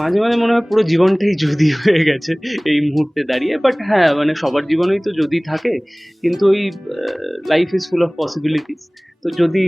মাঝে মাঝে মনে হয় পুরো জীবনটাই যদি হয়ে গেছে এই মুহূর্তে দাঁড়িয়ে। বাট হ্যাঁ মানে সবার জীবনেই তো যদি থাকে, কিন্তু ওই life is full of possibilities তো যদি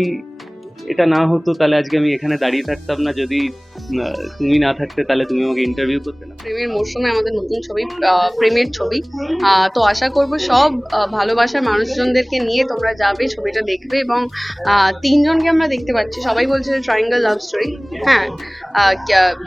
এটা না হতো, তাহলে আজকে আমি এখানে দাঁড়িয়ে থাকতাম না। যদি তুমি না থাকতে, তাহলে তুমি আমাকে ইন্টারভিউ করতে না। প্রেমের মরশুমে আমাদের নতুন ছবি প্রেমের ছবি। তো আশা করব সব ভালোবাসার মানুষজনদেরকে নিয়ে তোমরা যাবে, ছবিটা দেখবে এবং তিনজনকে আমরা দেখতে পাচ্ছি। সবাই বলছে ট্রায়াঙ্গেল লাভ স্টোরি হ্যাঁ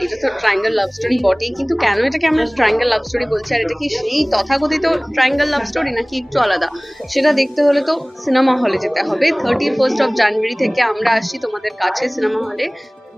এটা তো ট্রায়াঙ্গেল লাভ স্টোরি বটেই, কিন্তু কেন এটাকে আমরা ট্রায়াঙ্গেল লাভ স্টোরি বলছি? আর এটা কি সেই তথাকথিত ট্রায়াঙ্গেল লাভ স্টোরি নাকি একটু আলাদা? সেটা দেখতে হলে তো সিনেমা হলে যেতে হবে। থার্টি ফার্স্ট অফ জানুয়ারি থেকে আমরা আসছি তোমাদের কাছে সিনেমা হলে।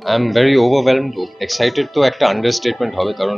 I am very overwhelmed excited তো একটা আন্ডারস্টেটমেন্ট হবে, কারণ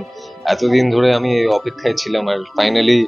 এতদিন ধরে আমি এই অপেক্ষায় ছিলাম আর ফাইনালি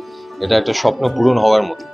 এটা একটা স্বপ্ন পূরণ হওয়ার মতো।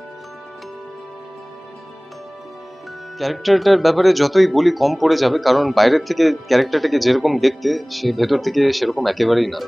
ক্যারেক্টারটার ব্যাপারে যতই বলি কম পড়ে যাবে, কারণ বাইরের থেকে ক্যারেক্টারটাকে যেরকম দেখতে, সে ভেতর থেকে সেরকম একেবারেই না।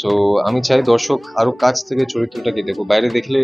সো আমি চাই দর্শক আরও কাছ থেকে চরিত্রটাকে দেখো বাইরে দেখলে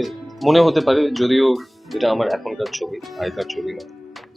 মনে হতে পারে যদিও এটা আমার এখনকার ছবি, আগেকার ছবি না।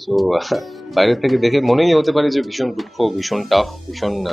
সো বাইরের থেকে দেখে মনেই হতে পারে যে ভীষণ দুঃখ ভীষণ টাফ ভীষণ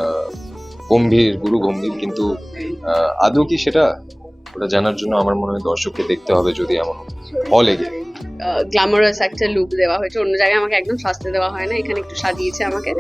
গম্ভীর গুরু গম্ভীর কিন্তু আদৌ কি সেটা? ওটা জানার জন্য আমার মনে হয় দর্শককে দেখতে হবে যদি এমন হলে গিয়ে গ্ল্যামারাস একটা লুক দেওয়া হয়েছে। অন্য জায়গায় আমাকে একদম সাজতে দেওয়া হয় না। এখানে একটু সাজিয়েছে আমাকে।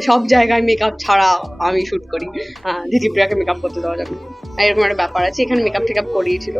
সব জায়গায় মেকআপ ছাড়া আমি শুট করি। আহ, দিদিপ্রিয়াকে মেকআপ করতে দেওয়া যাবে। এরকম একটা ব্যাপার আছে। এখানে মেকআপ টেকআপ করিয়েছিল।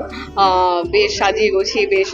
বেশ সাজিয়ে গুছিয়ে বেশ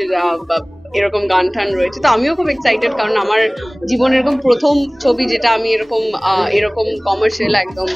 এরকম গান টান রয়েছে। তো আমিও খুব এক্সাইটেড কারণ আমার জীবনের এরকম প্রথম ছবি যেটা আমি এরকম এরকম কমার্শিয়াল একদম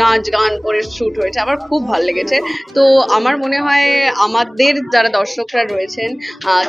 নাচ গান করে শ্যুট হয়েছে। আমার খুব ভালো লেগেছে। তো আমার মনে হয় আমাদের যারা দর্শকরা রয়েছেন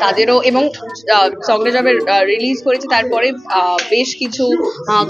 তাদেরও এবং সঙ্গে যবে রিলিজ করেছে তারপরে বেশ কিছু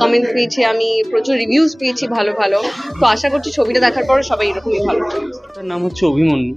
কমেন্ট পেয়েছি আমি, প্রচুর রিভিউজ পেয়েছি ভালো ভালো। তো আশা করছি ছবিটা দেখার পরে সবাই এরকমই ভালো। তার নাম হচ্ছে অভিমন্যু।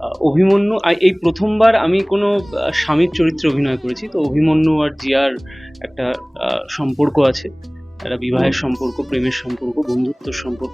অভিমন্যু এই প্রথমবার আমি কোনো স্বামীর চরিত্রে অভিনয় করেছি। তো অভিমন্যু আর জিয়ার একটা সম্পর্ক আছে। একটা বিবাহের সম্পর্ক প্রেমের সম্পর্ক বন্ধুত্বের সম্পর্ক।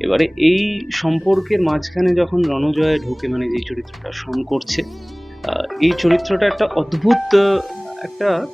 এবারে এই সম্পর্কের মাঝখানে যখন রণজয় ঢোকে মানে যে চরিত্রটা শন করছে এই চরিত্রটা একটা অদ্ভুত একটা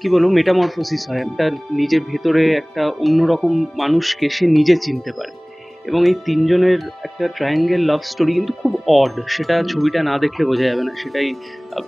কি বলব মেটামরফোসিস হয়। একটা নিজের ভেতরে একটা অন্যরকম মানুষকে সে নিজে চিনতে পারে। এবং এই তিনজনের একটা ট্রায়াঙ্গেল লাভ স্টোরি কিন্তু খুব অড সেটা ছবিটা না দেখলে বোঝা যাবে না সেটাই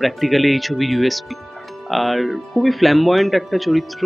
প্র্যাকটিক্যালি এই ছবি ইউএসপি আর খুবই ফ্ল্যামবয়েন্ট একটা চরিত্র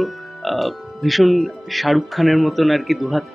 ভীষণ শাহরুখ খানের মতন আর কি দুহাত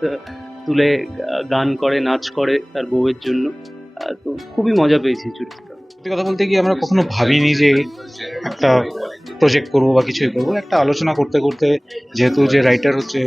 তুলে গান করে নাচ করে তার বউয়ের জন্য। তো খুবই মজা পেয়েছি এই চরিত্রটা। সত্যি কথা বলতে কি আমরা কখনো ভাবিনি যে একটা প্রজেক্ট করব বা কিছুই করব, একটা আলোচনা করতে করতে যেহেতু যে রাইটার হচ্ছে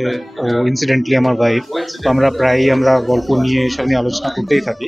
ইনসিডেন্টলি আমার ওয়াইফ তো আমরা প্রায়ই আমরা গল্প নিয়ে এসব নিয়ে আলোচনা করতেই থাকি।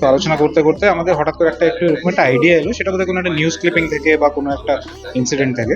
তো আলোচনা করতে করতে আমাদের হঠাৎ করে একটা একটু এরকম একটা আইডিয়া এলো, সেটা বোধহয় কোনো একটা নিউজ ক্লিপিং থেকে বা কোনো একটা ইনসিডেন্ট থেকে।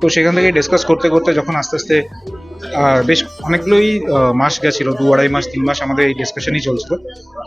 তো সেখান থেকে ডিসকাস করতে করতে যখন আস্তে আস্তে, আর বেশ অনেকগুলোই মাস গেছিল, দু আড়াই মাস, তিন মাস আমাদের এই ডিসকাশনই চলছিল।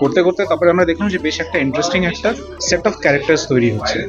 করতে করতে তারপরে আমরা দেখলাম যে বেশ একটা ইন্টারেস্টিং একটা সেট অফ ক্যারেক্টার্স তৈরি হচ্ছে।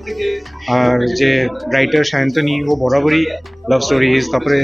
আর যে রাইটার সায়ন্তনী ও বরাবরই লাভ স্টোরিজ তারপরে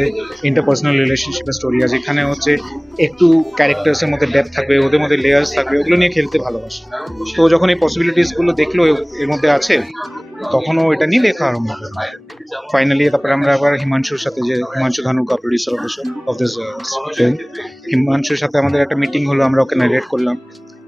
ইন্টারপার্সোনাল রিলেশনশিপের স্টোরি আছে। এখানে হচ্ছে একটু ক্যারেক্টার্সের মধ্যে ডেপথ থাকবে, ওদের মধ্যে লেয়ার্স থাকবে, ওগুলো নিয়ে খেলতে ভালোবাসে। তো যখন এই পসিবিলিটিসগুলো দেখল এর মধ্যে আছে, তখনও এটা নিয়ে লেখা আরম্ভ করল। ফাইনালি তারপরে আমরা আবার হিমাংশুর সাথে যে, Himanshu Dhanuka producer of of this film হিমাংশুর সাথে আমাদের একটা মিটিং হলো, আমরা ওকে নারেট করলাম।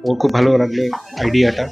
ওর খুব ভালো লাগল আইডিয়াটা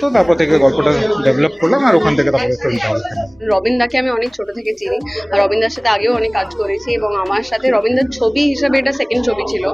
তো তারপর থেকে গল্পটা ডেভেলপ করলাম আর ওখান থেকে তারপরে ফিল্মটা দাকে আমি অনেক ছোট থেকে চিনি। আর রবিন সাথে আগেও অনেক কাজ করেছি এবং আমার সাথে রবিন ছবি হিসাবে এটা সেকেন্ড ছবি ছিল।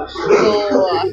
তো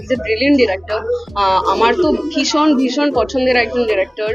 ইজ এ ব্রিলিয়েন্ট ডিরেক্টর আমার তো ভীষণ ভীষণ পছন্দের একজন ডিরেক্টর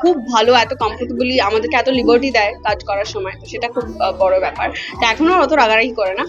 খুব ভালো, এত কমফোর্টেবলি আমাদেরকে এত লিবার্টি দেয় কাজ করার সময়। তো সেটা খুব বড় ব্যাপার। তো এখনও আর অত রাগারাগি করে না।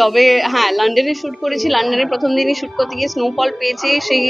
তবে হ্যাঁ লন্ডনে শ্যুট করেছি। লন্ডনে প্রথম দিনই শ্যুট করতে গিয়ে স্নোফল পেয়েছি। সেই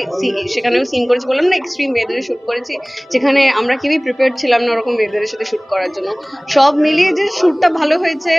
সেখানেও সিন করেছি বললাম না এক্সট্রিম ওয়েদারে শ্যুট করেছি, যেখানে আমরা কেউই প্রিপেয়ার ছিলাম না ওরকম ওয়েদারের সাথে শ্যুট করার জন্য। সব মিলিয়ে যে শ্যুটটা ভালো হয়েছে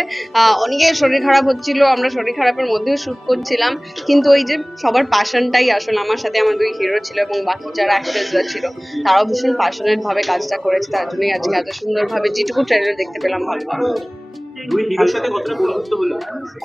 অনেকের শরীর খারাপ হচ্ছিল, আমরা শরীর খারাপের মধ্যেও শ্যুট করছিলাম, কিন্তু ওই যে সবার প্যাশনটাই আসলে, আমার সাথে আমার দুই হিরো ছিল এবং বাকি যারা অ্যাক্টার্সরা ছিল, তারাও ভীষণ প্যাশনেট ভাবে কাজটা করেছে, তার জন্যই আজকে এত সুন্দরভাবে যেটুকু ট্রেলার দেখতে পেলাম ভালো।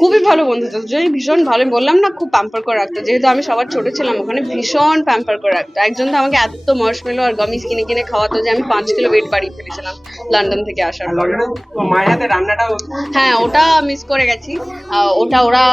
খুবই ভালো বন্ধুত্ব। যদি ভীষণ ভালো বললাম না খুব প্যাম্পার করে রাখতো যেহেতু আমি সবার ছোট ছিলাম ওখানে ভীষণ প্যাম্পার করে রাখতো একজন তো আমাকে এত মার্শমেলো আর গামিজ কিনে কিনে খাওয়াতো যে আমি পাঁচ কিলো ওয়েট বাড়িয়ে ফেলেছিলাম লন্ডন থেকে আসার পর। হ্যাঁ ওটা মিস করে গেছি। ওটা ওরা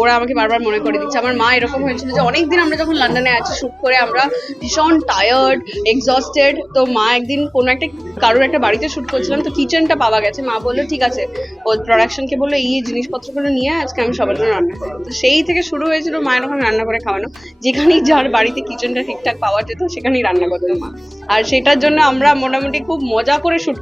ওরা আমাকে বারবার মনে করে দিচ্ছে। আমার মা এরকম হয়েছিল যে অনেকদিন আমরা যখন লন্ডনে আছি শুট করে আমরা ভীষণ টায়ার্ড এক্সস্টেড তো মা একদিন কোনো একটা কারোর একটা বাড়িতে শুট করছিলাম, তো কিচেনটা পাওয়া গেছে। মা বলল, ঠিক আছে। ও প্রোডাকশনকে বলল, এই জিনিসপত্রগুলো নিয়ে আজকে আমি সবার জন্য রান্না করব। তো সেই থেকে শুরু হয়েছিল মা ওখানে রান্না করে খাওয়ানো, যেখানেই যার বাড়িতে কিচেনটা ঠিকঠাক পাওয়া যেত, সেখানেই রান্না করতো মা। আর সেটার জন্য আমরা মোটামুটি খুব মজা করে শুট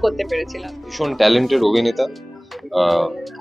করতে পেরেছিলাম। ভীষণ ট্যালেন্টেড অভিনেতা।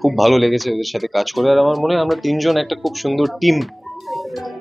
খুব ভালো লেগেছে ওদের সাথে কাজ করে। আর আমার মনে হয় আমরা তিনজন একটা খুব সুন্দর টিম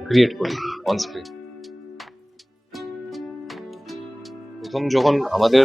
ক্রিয়েট করি অন স্ক্রিন প্রথম যখন আমাদের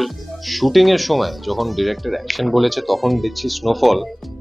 শুটিং এর সময় যখন ডিরেক্টর অ্যাকশন বলেছে, তখন দেখছি স্নোফল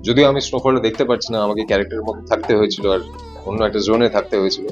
যদিও আমি স্নোফলটা দেখতে পাচ্ছি না, আমাকে ক্যারেক্টারের মধ্যে থাকতে হয়েছিল আর অন্য একটা জোনে থাকতে হয়েছিল।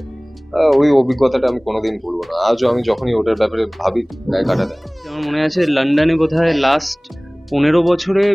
ওই অভিজ্ঞতাটা আমি কোনোদিন ভুলবো না। আজও আমি যখনই ওটার ব্যাপারে ভাবি, গায়ে কাটা দেয়। আমার মনে আছে লন্ডনে বোধহয় লাস্ট পনেরো বছরে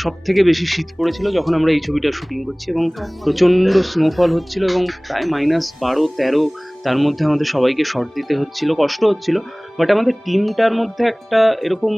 সব থেকে বেশি শীত পড়েছিল যখন আমরা এই ছবিটা শুটিং করছি এবং প্রচণ্ড স্নোফল হচ্ছিল এবং প্রায় মাইনাস বারো, তেরো, তার মধ্যে আমাদের সবাইকে শর্ট দিতে হচ্ছিল, কষ্ট হচ্ছিল। বাট আমাদের টিমটার মধ্যে একটা এরকম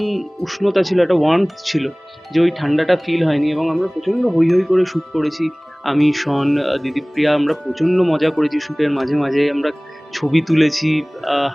উষ্ণতা ছিল, একটা ওয়ার্মথ ছিল যে ওই ঠান্ডাটা ফিল হয়নি এবং আমরা প্রচণ্ড হই হই করে শ্যুট করেছি। আমি, শন দিদিপ্রিয়া আমরা প্রচণ্ড মজা করেছি শ্যুটের মাঝে মাঝে। আমরা ছবি তুলেছি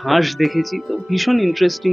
হাঁস দেখেছি। তো ভীষণ ইন্টারেস্টিং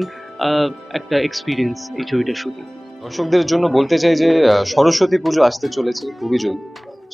একটা এক্সপিরিয়েন্স এই ছবিটার শুটিং দর্শকদের জন্য বলতে চাই যে সরস্বতী পুজো আসতে চলেছে খুবই জলদি।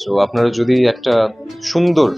সো আপনারা যদি একটা সুন্দর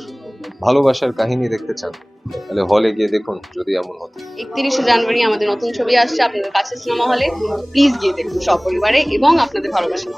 ভালোবাসার কাহিনী দেখতে চান, তাহলে হলে গিয়ে দেখুন যদি এমন হতো একত্রিশে জানুয়ারি আমাদের নতুন ছবি আসছে আপনাদের কাছে সিনেমা হলে প্লিজ গিয়ে দেখুন সপরিবারে এবং আপনাদের ভালোবাসা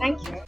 থ্যাংক ইউ